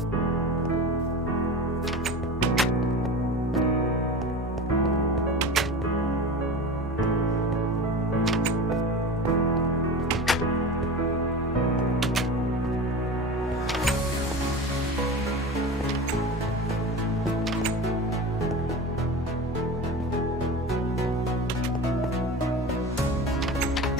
you